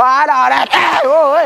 ว้าดอแดดโอ้ย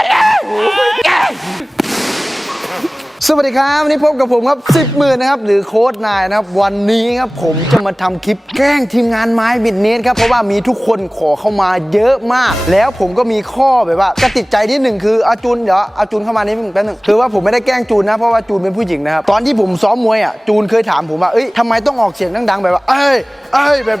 สวัสดีครับวันนี้พบกับผมครับสิบหมื่นนะครับ หรือโค้ดนายนะครับ วันนี้ครับผมจะมาทำคลิปแกล้งทีมงานไม้บิดเนสครับ เพราะว่ามีทุกคนขอเข้ามาเยอะมาก แล้วผมก็มีข้อแบบว่ากระติดใจที่หนึ่งคืออาจูนเดี๋ยวอาจูนเข้ามานิดนึงแป๊บนึงคือว่าผมไม่ได้แกล้งจูนนะเพราะว่าจูนเป็นผู้หญิงนะครับ ตอนที่ผมซ้อมมวยอะจูนเคยถามผมว่าเอ้ยทำไมต้องออกเสียงดังๆแบบว่าเอ้ยเอ้ยแบบ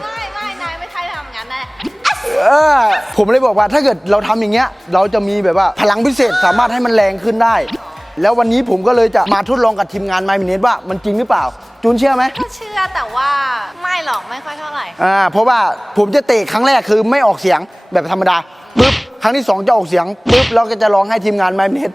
เออผมเลยบอกว่าถ้าเกิดเราทำอย่างเงี้ย เราจะมีแบบว่าพลังพิเศษสามารถให้มันแรงขึ้นได้ แล้ววันนี้ผมก็เลยจะมาทดลองกับทีมงานไมมิเนตว่ามันจริงหรือเปล่า จูนเชื่อไหมก็เชื่อแต่ว่าไม่หรอกไม่ค่อยเท่าไหร่อ่าเพราะว่าผมจะเตะครั้งแรกคือไม่ออกเสียงแบบธรรมดาปุ๊บครั้งที่สองจะออกเสียงปุ๊บแล้วก็จะลองให้ทีมงานไมมิเนต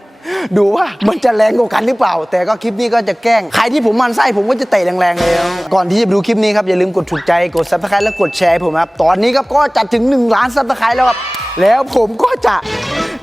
ดูว่ามันจะแรงกว่ากันหรือเปล่า แต่ก็คลิปนี้ก็จะแกล้ง ใครที่ผมมันไส้ผมก็จะเตะแรงๆเลยก่อนที่จะดูคลิปนี้ครับอย่าลืมกดถูกใจกดซับสไครต์และกดแชร์ผมครับ ตอนนี้ครับก็จัดถึง 1 ล้านซับสไครต์แล้วครับ แล้วผมก็จะ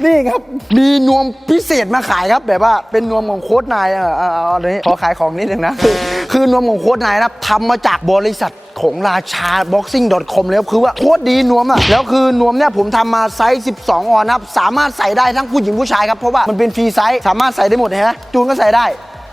นี่ครับ มีนวมพิเศษมาขายครับ แบบว่าเป็นนวมของโค้ดนายเออเอาเอาเอาอันนี้ขอขายของนิดนึงนะคือคือนวมของโค้ดนายนะครับทำมาจากบริษัท ของราชา boxing.com แล้วคือว่าโคตรดีนวมอะแล้วคือนวมเนี่ยผมทำมาไซส์ 12 ออนนะครับสามารถใส่ได้ทั้งผู้หญิงผู้ชายครับเพราะว่ามันเป็นฟรีไซส์สามารถใส่ได้หมดนะฮะจูนก็ใส่ได้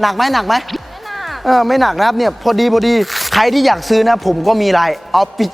หนักไหมหนักไหมไม่น่าเออไม่หนักนะครับเนี่ยพอดีพอดีใครที่อยากซื้อนะ ผมก็มีไลน์ออฟฟิศ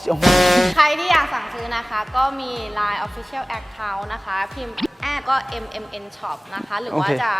ใครที่อยากสั่งซื้อนะคะ ก็มี Line Official Account นะคะ พิมพ์แอดก็ MMN Shop นะคะ หรือว่าโอเคจะ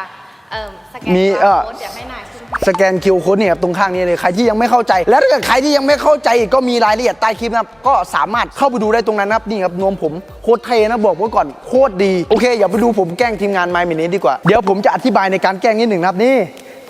เอ่อสแกนมี QR เอ่อ code เดี๋ยวให้นายขึ้นให้สแกนคิวโค้ดเนี่ยครับตรงข้างนี้เลยใครที่ยังไม่เข้าใจ แล้วถ้าเกิดใครที่ยังไม่เข้าใจอีกก็มีรายละเอียดใต้คลิปนะครับก็สามารถเข้าไปดูได้ตรงนั้นนะครับนี่ครับนวมผมโคตรเทนะบอกไว้ก่อนโคตรดีโอเคอย่าไปดูผมแกล้งทีมงานไมมินิดีกว่าเดี๋ยวผมจะอธิบายในการแกล้งนิดหนึ่งนะครับนี่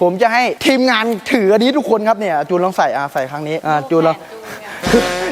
ผมจะให้ทีมงานถืออันนี้ทุกคนครับเนี่ยจูนลองใส่อ่าใส่ครั้งนี้อ่าจูนลอง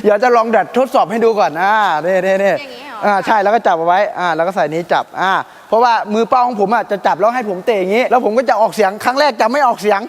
เดี๋ยวจะลองดัดทดสอบให้ดูก่อนอ่าเน่เน่เน่อย่างนี้เหรออ่าใช่แล้วก็จับเอาไว้อ่าแล้วก็ใส่นี้จับอ่าเพ ราะว่ามือเป้าของผมอะจะจับแล้วให้ผมเตะอย่างนี้ แล้วผมก็จะออกเสียงครั้งแรกจะไม่ออกเสียง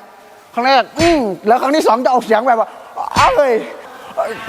ครั้งแรกอืมแล้วครั้งที่สองจะออกเสียงแบบว่าเอ้ย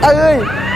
เอ้ย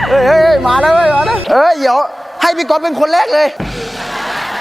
เอ้ยเอ้ยมาแล้วเว้ยมาแล้วเอ้ยเดี๋ยวให้พี่ก๊อฟเป็นคนแรกเลย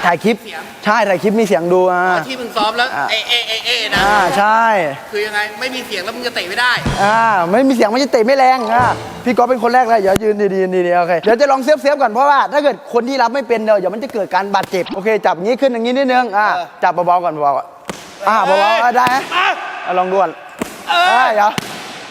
ถ่ายคลิป ใช่ถ่ายคลิปมีเสียงดูอ่าที่มึงซ้อมแล้ว อะ เอะเอะเอะเอะนะอ่าใช่ คือยังไงไม่มีเสียงแล้วมึงจะเตะไม่ได้ อ่าไม่มีเสียงมันจะเตะไม่แรงอ่าพี่ก๊อฟเป็นคนแรกเลยเดี๋ยวยืนดีๆดีๆโอเคเดี๋ยวจะลองเซฟเซฟก่อนเพราะว่าถ้าเกิดคนที่รับไม่เป็นเดี๋ยวเดี๋ยวมันจะเกิดการบาดเจ็บโอเค จับอย่างนี้ขึ้นอย่างนี้นิดนึงอ่าจับเบาๆก่อนเบาๆก่อนอ่าเบาๆอะได้ไหมอะลองดูก่อนอ่าเดี๋ยว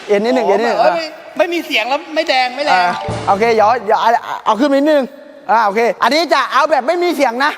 เอ็นนิดหนึ่งเอ็นนิดหนึ่งเอออะไม่ไม่มีเสียงแล้วไม่แดงไม่แรอ่างโอเคเดี๋ยวเดี๋ยวเอาเอาขึ้นมานิดนึงอ่าโอเค อันนี้จะเอาแบบไม่มีเสียงนะ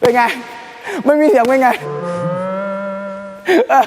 เป็นไงไม่มีเสียงเป็นไงเออ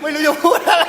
ไม่รู้จะพูดอะไร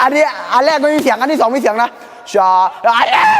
อันนี้อันแรกไม่มีเสียง อันที่สองมีเสียงนะชาไอ้เอ๊ะ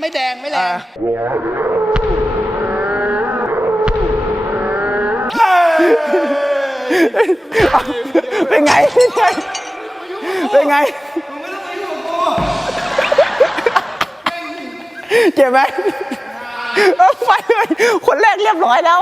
ไม่แดง ไม่แรงเป็นไง เป็นไง เจ็บไหม เอาไปเลยคนแรกเรียบร้อยแล้ว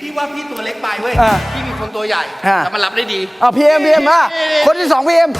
พี่ว่าพี่ตัวเล็กไปเว้ย อะพี่มีคนตัวใหญ่อะ แต่มันรับได้ดี อะพีเอ็มพีเอ็มมาคนที่สองพีเอ็ม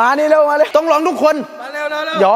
มานี่เร็วมาเลยต้องลองทุกคน มาเร็วเร็วเร็วเดี๋ยว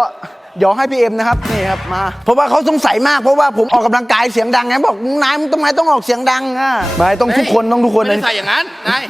เดี๋ยวให้พีเอ็มนะครับนี่ครับมา เพราะว่าเขาสงสัยมากเพราะว่าผมออกกำลังกายเสียงดังไงบอกนายมึงทำไมต้องออกเสียงดังอะไม่ต้องทุกคนต้องทุกคนไม่ได้ใส่อย่างนั้นนาย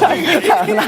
ใส่อย่างนี้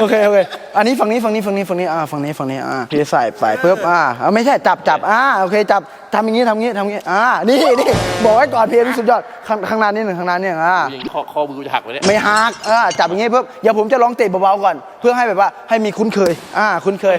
โอเคโอเคอันนี้ฝั่งนี้ฝั่งนี้ฝั่งนี้ฝั่งนี้อ่าฝั่งนี้ฝั่งนี้อ่าพี่ใส่ไปปุ๊บอ่าเอาไม่ใช่จับจับอ่าโอเคจับทำอย่างนี้ทำอย่างนี้ทำอย่างนี้อ่านี่นี่บอกไว้ก่อนพีเอ็มสุดยอดข้างข้างหน้านี่หนึ่งข้างหน้านี่อ่าอย่างนี้คอคอมือจะหักเลยเนี่ยไม่หักเออจับอย่างงี้ปุ๊บเดี๋ยวผมจะลองเตะเบาๆก่อน เพื่อให้แบบว่าให้มีคุ้นเคยอ่าคุ้นเคย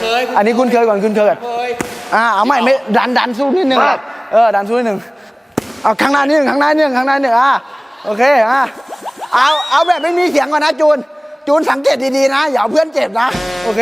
เคยอันนี้คุ้นเคยก่อนคุ้นเคยก่อนเคยอ่าเอาไม่ไม่ดันดันสู้นิดนึงครับเออดันสู้นิดนึงเอาข้างหน้านิดนึงข้างหน้านิดนึงข้างหน้านิดนึงอ่าโอเคอ่าเอาเอาแบบไม่มีเสียงก่อนนะจูน จูนสังเกตดีๆนะอย่าเอาเพื่อนเจ็บนะโอเค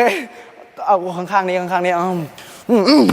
เอาข้างๆนี้ข้างๆนี้อืมอืมอืม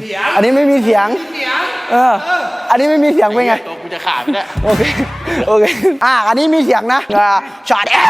เสียงอันนี้ไม่มีเสียงเสียงเออ อันนี้ไม่มีเสียงเป็นไงตัวกูจะขาดไปเนี่ยโอเค โอเค อ่าอันนี้มีเสียงนะอ่าช็อตเอ๊ะ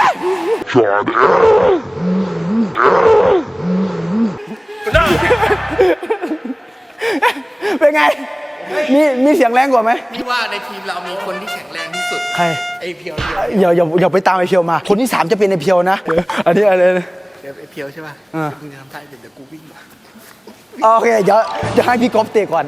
เป็นไง มีมีเสียงแรงกว่าไหมพี่ว่าในทีมเรามีคนที่แข็งแรงที่สุดใครไอ้เพียวเดียวอย่าอย่าอย่าไปตามไอเพียวมา คนที่สามจะเป็นไอเพียวนะอันนี้อะไรนะเดี๋ยวไอ้เพียวใช่ป่ะอ่ามึงจะทำท่าเดี๋ยวเดี๋ยวกูวิ่งมาโอเคเดี๋ยวจะให้พี่ก๊อฟเตะก่อน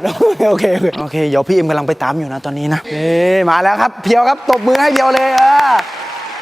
โอเคโอเคโอเคเดี๋ยวพี่เอ็มกำลังไปตามอยู่นะตอนนี้นะนี่มาแล้วครับเพียวครับตบมือให้เพียวเลยเออ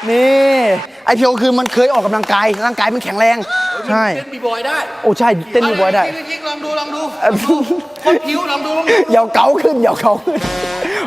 นี่ไอเพียวคือมันเคยออกกำลังกายร่างกายมันแข็งแรง ใช่ เต้นบีบอยได้โอ้ใช่เต้นบีบอยได้ จริงๆลองดูลองดูลองดูคนผิวลองดูลองดูอย่าเก๋าขึ้นอย่าเก๋าขึ้น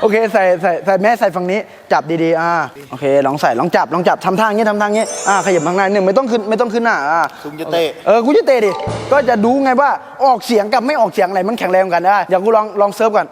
โอเคใส่ใส่ใส่แม่ใส่ฝั่งนี้จับดีๆอ่าโอเคลองใส่ลองจับลองจับทำท่าอย่างงี้ทำท่าอย่างงี้อ่าขยับข้างหน้าหนึ่งไม่ต้องขึ้นไม่ต้องขึ้นหน้าอ่าซุงจะเตะ เออกูจะเตะดิก็จะดูไงว่าออกเสียงกับไม่ออกเสียงอะไรมันแข็งแรงกว่ากันได้อย่างกูลองลองเซิร์ฟก่อน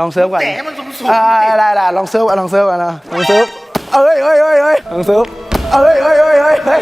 ลองเซิร์ฟก่อนแต่ให้มันสูงอ่าได้ได้ลองเซิร์ฟอะลองเซิร์ฟอะนะลองเซิร์ฟ เอ้ยเอ้ยเอ้ยเอ้ยลองเซิร์ฟเอ้ยเอ้ยเอ้ยเอ้ยเอ้ย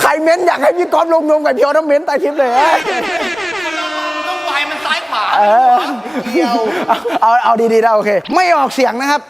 ใครเม้นอยากให้พี่ก๊อฟลงนมกับเพียวต้องเม้นใต้คลิปเลยเอ้ยๆต้องไวมันซ้ายขวาเออเอาเอาเอาดีๆได้โอเค ไม่ออกเสียงนะครับ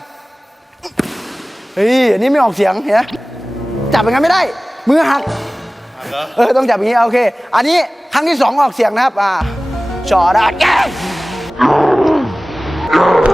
เฮ้ยอันนี้ไม่ออกเสียงเห็นไหมจับอย่างนั้นไม่ได้ มือหัก เออต้องจับอย่างนี้โอเค อันนี้ครั้งที่สองออกเสียงนะครับ อ่าจอดาแกเฮ้ย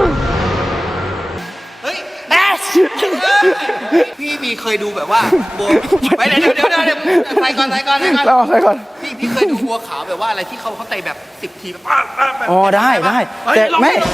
พี่มีเคยดูแบบว่าบัวไปเดี๋ยวเดี๋ยวเดี๋ยวเดี๋ยวใส่ก่อนใส่ก่อนใส่ก่อนเราใส่ก่อนพี่พี่เคยดูบัวขาวแบบว่าอะไรที่เขาเขาเตะแบบสิบทีแบบป๊าบป๊าบป๊าบอ๋อได้ได้เฮ้ยแต่ลองไม่ลอง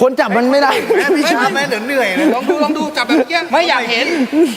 คนจับมันไม่ได้แม่พี่ชอบแม่เดี๋ยวเหนื่อยเลยลองดูลองดูจับแบบเมื่อกี้ไม่อยากเห็น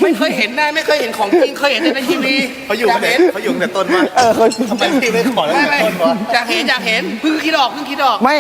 ไม่เคยเห็นได้ไม่เคยเห็นของจริงเคยเห็นแต่ในทีวีเขาอยู่อยาตั้กงแต่เห็นเขาอยู่ตั้งแต่ต้นมาเออเคยทำไมพี่ไม่ขอตั้งไม่แต่ไม่ต้นวะอยากเห็นอยากเห็นเพิ่งคิดออกเพิ่งคิดออกไม่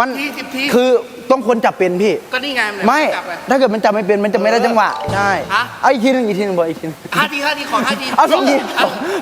มันสิบทีสิบทีคือ ต้องคนจับเป็นพี่ ก็นี่ไงนไม่ จับไปถ้าเกิดมันจับไม่เป็นมันจะไม่ได้จังหวะ ใช่ฮะ เอาอีกทีหนึงอีกทีหนึงบอกอีกทีหนึงห้าทีห้าทีขอห้าทีเอาสองที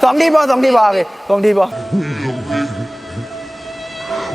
สองทีพอสองทีพอโอเคสองทีพอ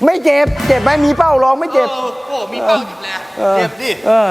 ไม่เจ็บ เจ็บไหมมีเป้าลองไม่เจ็บ โอ้โหมีเป้าหยิบแล้วออเจ็บดิเออ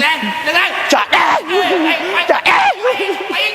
แรงแรงแรงจะแอะจะแอะ ไปอีกไปอีก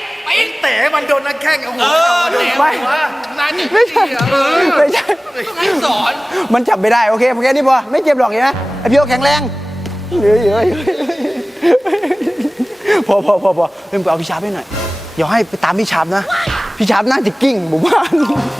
เตะให้มันโดนนักแข้งเอาหัเอวอเข่ามาโดนเตะไม่ว่าน่าจะไม่ใช่เออไม่ใช่ต้องให้สอน มันจับไม่ได้โอเคโอเคนี่พอไม่เจ็บหรอกเห็นไหมไอพี่โอแข็งแรงเฮ้ยเฮ้ยพอพอพอพอเริ่มไปเอาพี่ชาร์ปให้หน่อยเดี๋ยวให้ไปตามพี่ชาร์ปนะ พี่ชาร์ปน่าจะกิ้งหมู่บ้าน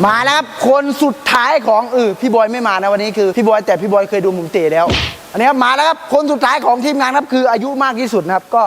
มาแล้วครับคนสุดท้ายของเออพี่บอยไม่มานะวันนี้คือพี่บอยแต่พี่บอยเคยดูมุมเตะแล้ว อันนี้ครับมาแล้วครับคนสุดท้ายของทีมงานครับคืออายุมากที่สุดนะครับก็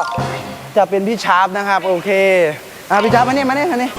จะเป็นพี่ชาร์ปนะครับ โอเค อะพี่ชาร์ปมาเนี่ยมาเนี่ยมาเนี่ย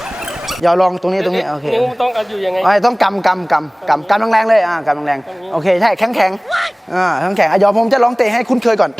อย่าลองตรงนี้ตรงนี้โอเคนิ้วต้องเอาอยู่ยังไงไอ้ต้องกำกำกำกำกำแรงๆเลยอ่ากำแรงๆโอเคใช่แข็งแข็งๆอ่าแข็งแข็งๆอะเดี๋ยวผมจะลองเตะให้คุ้นเคยก่อน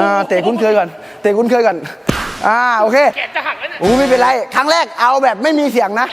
อ่าเตะคุ้นเคยก่อนเตะคุ้นเคยก่อนอ่าโอเคแกะจะหักแล้วเนี่ยโอ้ไม่เป็นไรครั้งแรกเอาแบบไม่มีเสียงนะ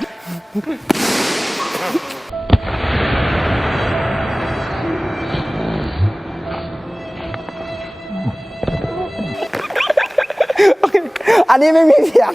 อันนี้ไม่มีเสียง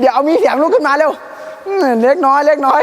เดี๋ยวเอามีเสียงลุกขึ้นมาเร็วอืมเล็กน้อย เล็กน้อย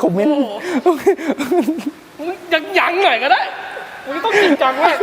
คอมเมนต์มึงยังยังหน่อยก็ได้มึงต้องจริงจังเว้ย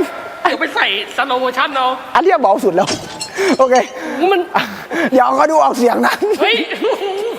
เดี๋ยวไปใส่สโลโมชั่นเอาอันเนี้ยเบาสุดแล้ว โอเค มัน เดี๋ยวเขาดูออกเสียงนะเฮ้ย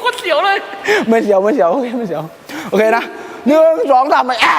โคตรเสียวเลย ไม่เสียวไม่เสียวโอเคไม่เสียว โอเคนะหนึ่งสองสามไปแอะ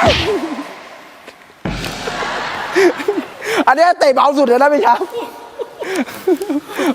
อันเนี้ยเตะเบาสุดเลยนะพี่ช้าง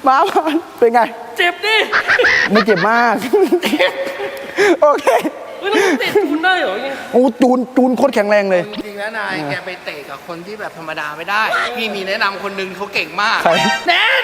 มามาเป็นไง เจ็บดิไม่เจ็บมาก โอเคเฮ้ยแล้วมึงติดทุนได้เหรอเนี่ยโอ้จูนจูนโคตรแข็งแรงเลย จริงๆแล้วนายแกไปเตะกับคนที่แบบธรรมดาไม่ได้ พี่มีแนะนำคนหนึงเขาเก่งมากใคร แนน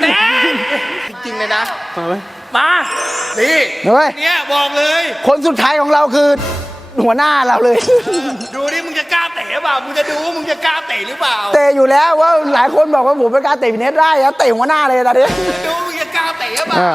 แนนจริงๆเลยนะมาไหมมา นี่เฮ้ย เนี่ยบอกเลย คนสุดท้ายของเราคือ หัวหน้าเราเลย ดูดิมึงจะกล้าเตะหรือเปล่า มึงจะดูว่ามึงจะกล้าเตะหรือเปล่า เตะอยู่แล้วว่าหลายคนบอกว่าผมไม่กล้าเตะพิเนสได้แล้วเตะหัวหน้าเลยตอนนี้จะดูว่ามึงจะกล้าเตะหรือเปล่าอ่า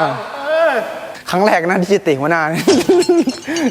เออ ครั้งแรกนะที่จะเตะหัวหน้า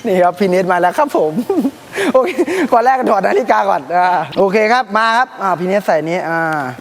นี่ครับพี่เนทมาแล้วครับผม โอเคก่อนแรกก็ถอดนาฬิกาก่อนอ่าโอเคครับมาครับอ่าพี่เนทใส่นี้อ่า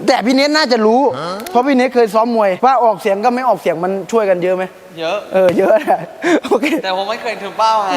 แต่พี่เนทน่าจะรู้ เพราะพี่เนทเคยซ้อมมวยว่าออกเสียงก็ไม่ออกเสียงมันช่วยกันเยอะไหมเยอะ เออเยอะนะโอเคแต่ผมไม่เคยถึงเป้าไง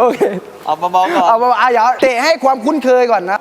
โอเคเอาเบาๆก่อนเอามาเอาเดี๋ยวเตะให้ความคุ้นเคยก่อนนะ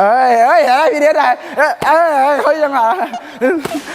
เอ้ยเอ้ยเห็นไหมพี่เนทได้เอ้ยเอ้ยเอ้ยเขายังไง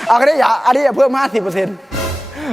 เอาแค่นี้อย่าอันนี้อย่าเพิ่มห้าสิบเปอร์เซ็นต์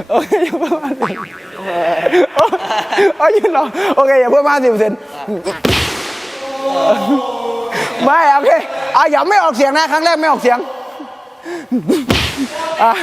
โอเคอย่าเพิ่มห้าสิบโอ้ยยืนรอโอเคอย่าเพิ่มห้าสิบเปอร์เซ็นต์ ไม่โอเคอะอย่าไม่ออกเสียงนะ ครั้งแรกไม่ออกเสียงอะ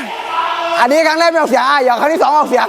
อันนี้ครั้งแรกไม่ออกเสียงอะอย่าครั้งที่สองออกเสียง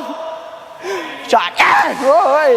จอดเอ้ยโอ้ย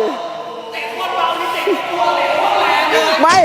ไม่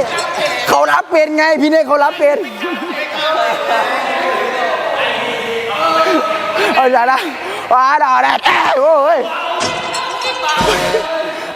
เขารับเป็นไงพี่เนยเขารับเป็นเอาใจนะว้าดอแดดแอ้วโอ้ย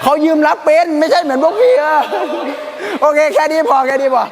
เขายืมรับเป็นไม่ใช่เหมือนพวกพี่ออ โอเค แค่นี้พอแค่นี้พอ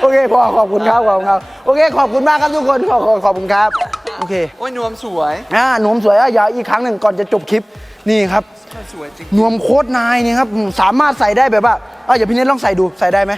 โอเคพอขอบคุณครับขอบคุณครับโอเค ขอบคุณมากครับทุกคนขอขอขอบคุณครับโอเคโอ้ยนวมสวยอ่าหนวมสวยอะอย่าอีกครั้งหนึ่งก่อนจะจบคลิปนี่ครับสวยจริงนวมโคตรนายนี่ครับอืมสามารถใส่ได้แบบว่าอะอย่าพี่เนทลองใส่ดูใส่ได้ไหม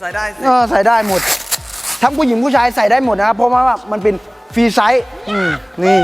ใส่ได้สิเออใส่ได้หมดทั้งผู้หญิงผู้ชายใส่ได้หมดนะครับเพราะว่ามันเป็นฟรีไซส์อืมนี่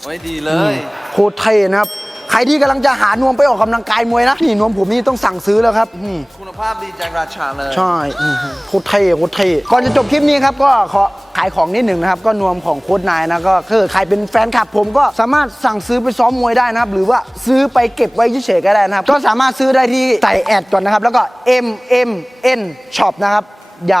โอ้ยดีเลยโคตรเท่นะครับ ใครที่กำลังจะหานวมไปออกกำลังกายมวยนะนี่นวมผมนี่ต้องสั่งซื้อแล้วครับนี่คุณภาพดีจากราชาเลย ใช่อือฮึโคตรเท่โคตรเท่ก่อนจะจบคลิปนี้ครับ ก็ขอขายของนิดหนึ่งนะครับ ก็นวมของโค้ดนายนะ ก็คือใครเป็นแฟนคลับผมก็สามารถสั่งซื้อไปซ้อมมวยได้นะครับ หรือว่าซื้อไปเก็บไว้เฉยๆก็ได้นะครับ ก็สามารถซื้อได้ที่ใส่แอดก่อนนะครับ แล้วก็ M M N Shop นะครับ อย่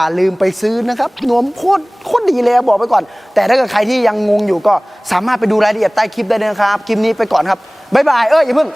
าลืมไปซื้อนะครับนวมโคตรโคตรดีเลยบอกไปก่อน แต่ถ้าเกิดใครที่ยังงงอยู่ก็สามารถไปดูรายละเอียดใต้คลิปได้เลยนะครับ คลิปนี้ไปก่อนครับบ๊ายบายเอ้ยอย่าเพิ่ง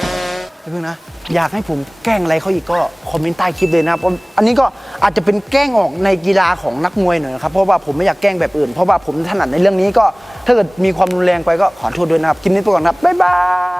อย่าเพิ่งนะ อยากให้ผมแกล้งอะไรเขาอีกก็คอมเมนต์ใต้คลิปเลยนะครับอันนี้ก็อาจจะเป็นแกล้งออกในกีฬาของนักมวยหน่อยนะครับเพราะว่าผมไม่อยากแกล้งแบบอื่นเพราะว่าผมถนัดในเรื่องนี้ก็ถ้าเกิดมีความรุนแรงไปก็ขอโทษด้วยนะครับคลิปนี้ไปก่อนครับบ๊ายบาย